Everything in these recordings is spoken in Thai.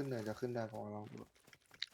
ขึ้นเนินจะขึ้นได้พอลองดู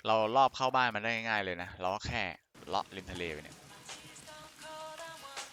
เรารอบเข้าบ้านมันได้ง่ายๆเลยนะเราก็แค่เลาะริมทะเลไปเนี่ย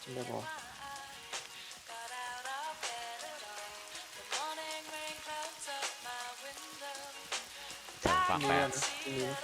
ขึ้นได้พอถึงฝั่งมีแปแล้วดนะมีนะ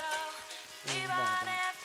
มีบ้าง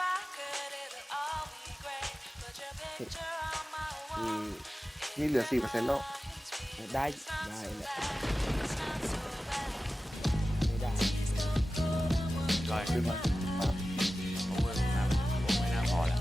บ้างมีนี่เหลือสี่เปอร์เซ็นต์แล้วได้ได้แหละ ลอยขึ้ขึ้นนมาโอเวอร์นะผมไม่น่าพอแล้ว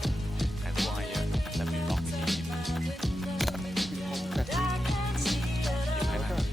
แต่พวงให้เยอะแต่มีบล็อกวิธีหยิบหยิบให้แล้วหน่อย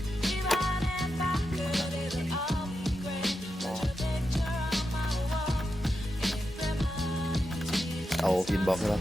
เอาอินบ็อกซ์ใช่ปะ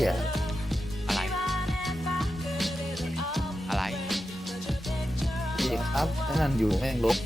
หี้ยอะไร อะไรนี่ครับถ้านั่นอยู่แม่งลบ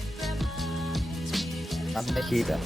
นับไม่คิดอะ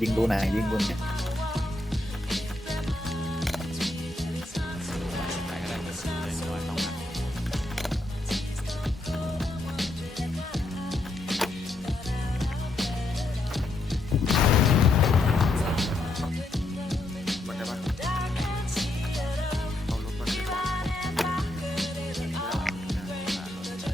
ยิงดูไหนยิงบนเนี่ย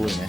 ตูอยู่ไหม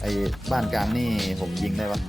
ไอ้บ้านกลางนี่ผมยิงได้ปะ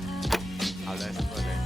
เอาเลยสำรวจเลย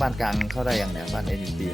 บ้านกลางเข้าได้ยังเนี่ยบ้านเอ็นดี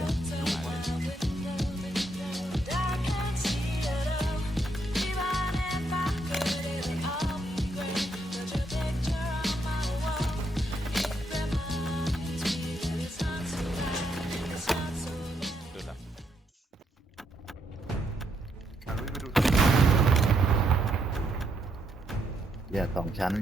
อย่าสองชั้น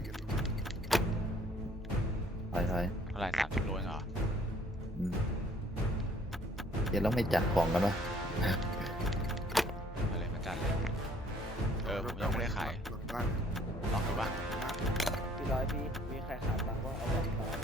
ถอยถอยเท่าไรสามสิบโลเองเหรออืมเดี๋ยวเราไม่จัดของกันปะอะไรมาจัดเลยเออผมยังไม่ได้ขายรถบ้านลองดูบ้างพี่ร้อยพี่มีใครขาดบ้างว่าเอาแบมาน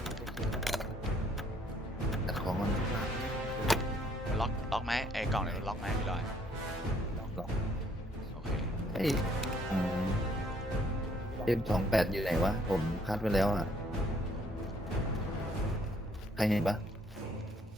เยดของมันล็อกล็อกไหมไอ้กล่องไหนล็อกไหมพี่ร้อยล็อกล็อกโอเคเฮ้ย เอ็มสองแปดอยู่ไหนวะ ผมคาดไปแล้วอะ ใครเห็นปะ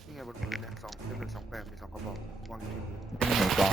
นี่ไงบนพื้นเนี่ยสองเล่มหนสองแบบมีสองกระบอกวางอยู่ที่ไม่เห็นกล่อง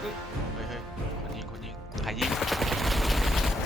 เฮ้ยเฮ้ยคนยิงคนยิงใครยิง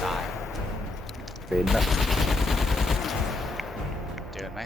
ตายเป็นแบบเจอไหม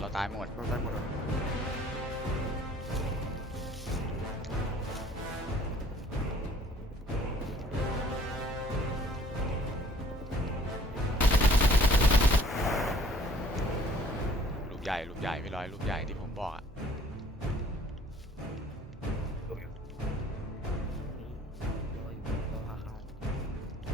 เราตายหมด เราได้หมดแล้ว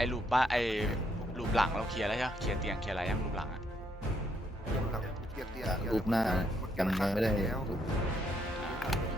ไอ้รูปบ้านไอ้รูปหลังเราเคลียร์แล้วใช่ปะเคลียร์เตียงเคลียร์อะไรยังรูปหลังอะรูปหลังเกียร์เตี้ยรูปหน้ากันไม่ได้แล้วอ่าโอเค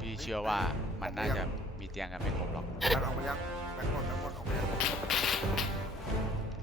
พี่เชื่อว่ามันน่าจะมีเตียงกันไม่ครบหรอกมันออกมายังแบงค์หมดแบงค์หมดออกมายัง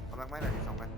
เอาแบงค์ไม่ไหนที่สองแบงค์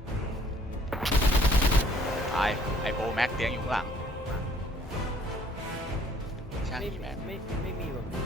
ตายไอโปรแม็กเตียงอยู่ข้างหลังช่างไม่อีแม็ก ไม่ไม่มีแบบนี้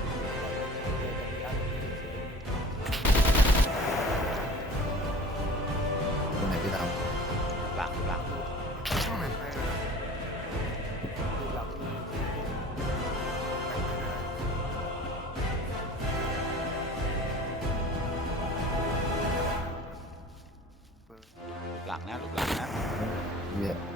ต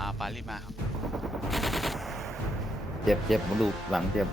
อ่าปารีบมาครับเจ็บเจ็บมาดูหลังเจ็บ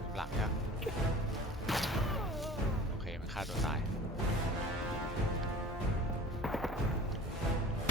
รูปหลังเนี่ยโอเคมันฆ่าตัวตาย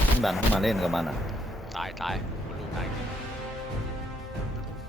ต้องดันเข้ามาเล่นกับมันอะตายตายบนรูปไหน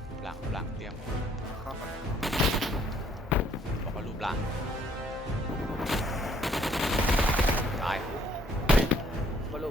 รูปหลังรูปหลังเตรียมเข้าไปบอกว่ารูปหลัง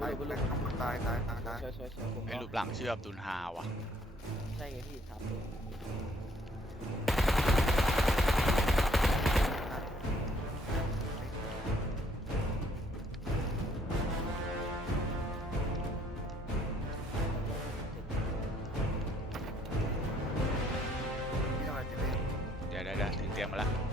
บอลลูบตาลยลูนลูตายตายตายตายช่วยช่วยช่วยผมไอ้รูปหลังเชื่ออับดุนฮาวะใช่ไงพี่ถามดู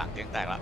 หลังเตียงแตกแล้ว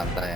ายข้างหลังตาย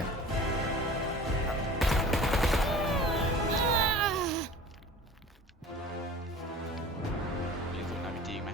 มีศูนย์อาร์พีจีไหม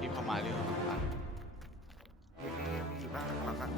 รีบเข้ามาเรื่องของมันมีมีมีอยู่บ้างหลังอะ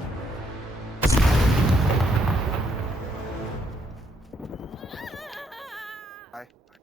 ตายสวย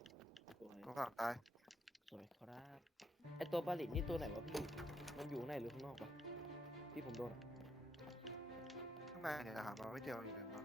ตัวหลังตายสวยครับไอตัวบาลิตนี่ตัวไหนวะพี่ มันอยู่ข้างในหรือข้างนอกวะที่ผมโดนอะ ข้างในเนี่ยหามาไม่เจออยู่ไหนวะ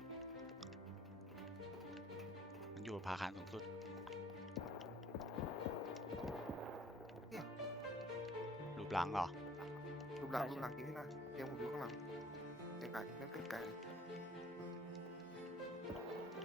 มันอยู่พาคานสูงสุด รูปหลังเหรอ รูปหลังรูปหลังจริงนะเตรียมผมอยู่ข้างหลังเตรียมไก่นั่นเป็นไก่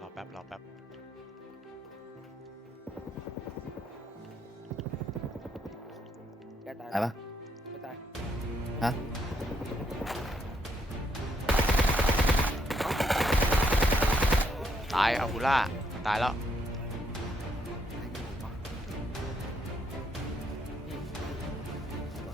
รอแป๊บรอแป๊บใกล้ตายตายปะ ไม่ตายฮะ ตายอาบูล่ามันตายแล้ว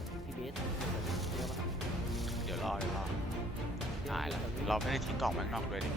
พี่พี่เบสเจอปะเดี๋ยวรอเดี๋ยวรอตายแล้วเราไม่ได้ทิ้งกล่องไว้ข้างนอกด้วยดิ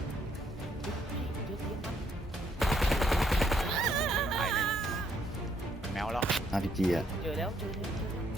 พี่เจอเสียงปะตายหนึ่งมันแมวแล้วอาร์พีจีอะเจอแล้วเจอแล้วเจอแล้ว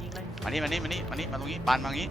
ยิงเลย มานี่มานี่มานี่มานี่มาตรงนี้ปานมาตรงนี้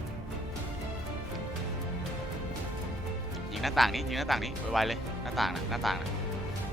งหน้าต่างนี้ยิงหน้าต่างนี้ไวๆเลยหน้าต่างนะหน้าต่างนะ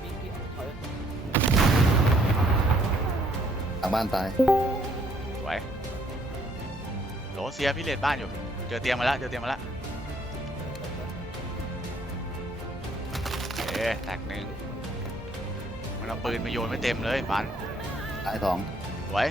พี่พี่ถอยหลังบ้านตายสวยโหลเสียพี่เลดบ้านอยู่ เจอเตียงมาแล้วเจอเตียงมาแล้วแตกหนึ่งมันเอาปืนมาโยนไม่เต็มเลยปันตายสองสวย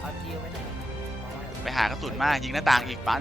เอาจีเอาไว้ไหนเอาไว้ไปหากระสุนมายิงหน้าต่างอีกปัน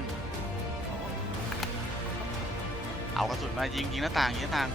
เอากระสุนมายิงยิงหน้าต่างยิงหน้าต่าง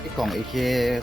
ไอ้กล่องเอเค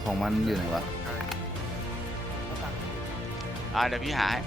ของมันอยู่ไหนวะใช่เอาตังค์อ่าเดี๋ยวพี่หาให้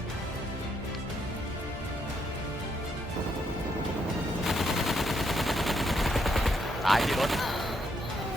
ตายที่รถ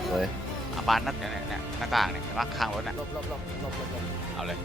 เว้ยอาบานนัดเนี่ยเนี่ยหน้าต่างเนี่ยเห็นปะข้างรถน่ะหลบหลบหลบหลบหลบหลบเอาเลย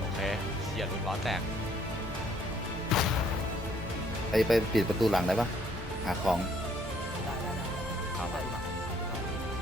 โอเคเสียรุนล้อแตก ไปไปปิดประตูหลังได้ปะหาของได้ได้ได้ครับใส่หลัง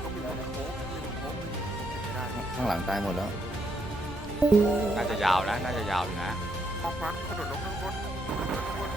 ต้องมีคนโค้งมีคนโค้งผมเก็บไม่ได้ข้างหลังตายหมดแล้วน่าจะยาวนะ น่าจะยาวอยู่นะฟองฟังกระโดดลงข้างบนข้างบน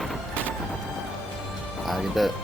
ตายวินเตอร์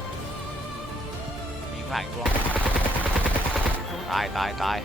มีข้างหลังอีกตัวตายตายตาย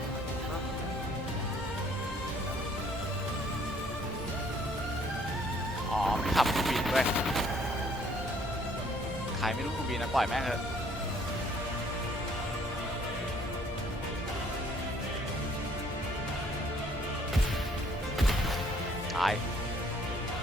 อ๋อไม่ขับเครื่องบินด้วยใครไม่รู้เครื่องบินนะปล่อยแม่งเถอะตาย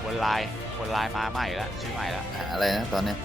วนลายวนลายมาใหม่แล้วชื่อใหม่แล้วหาอะไรนะตอนเนี้ย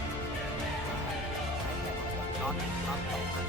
น็อตน็อตสองอัน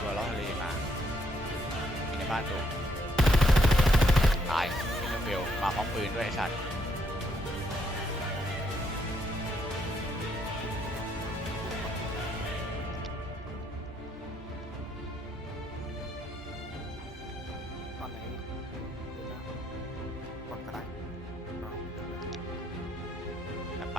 ตัวล้อทะเลมามีในบ้านตัวตายมินเฟลมาพร้อมปืนด้วยไอ้สัตว์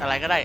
อะไรก็ได้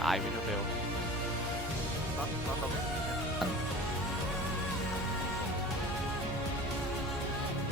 ตายวินเฟลน็อตน็อตเรานะ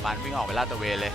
ปานวิ่งออกไปลาดตระเวนเลย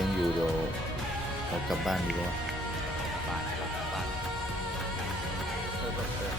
ยังอยู่เดี๋ยวเรากลับบ้านดีกว่าบ้านเราบ้านเออแบบเดิม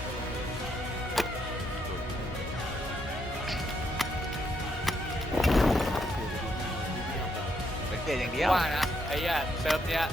สังเกตอย่างเดียวว่านะไอ้เหี้ยเซิร์ฟเนี้ย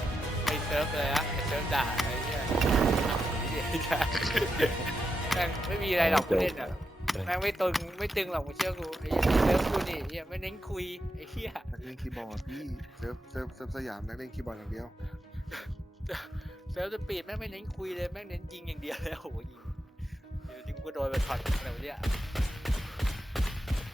ไอ้เซิร์ฟเลยนะไอ้เซิร์ฟด่าไอ้เหี้ยไอ้เหี้ยแม่งไม่มีอะไรหรอกผู้เล่นอะ แม่งไม่ตึงไม่ตึงหรอกมึงเชื่อกูไอ้เหี้ยเซิร์ฟกูนี่ไอ้เหี้ยไม่เน้นคุยไอ้เหี้ยนักเล่นคีย์บอร์ดพี่เซิร์ฟเซิร์ฟเซิร์ฟสยามนักเล่นคีย์บอร์ดอย่างเดียวเซิร์ฟสปีดแม่งไม่เน้นคุยเลยแม่งเน้นยิงอย่างเดียวเลยโอ้โหยิงเดี๋ยวจริงกูโดนไปช็อตอะไรวะเนี่ย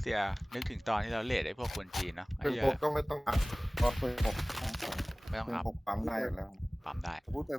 เสียนึกถึงตอนที่เราเลดไอ้พวกคนจีนเนาะไอ้ปืนเหี้พยกก็ไม่ต้องอัพเพราะปืนพกไม่ต้องปืนอัพพกปั๊มได้อยู่แล้วปั๊มได้ผมพูดไป